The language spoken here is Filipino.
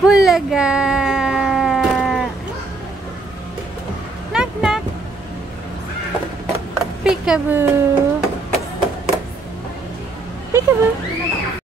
Bulaga. Knock knock. Peekaboo. ピクブ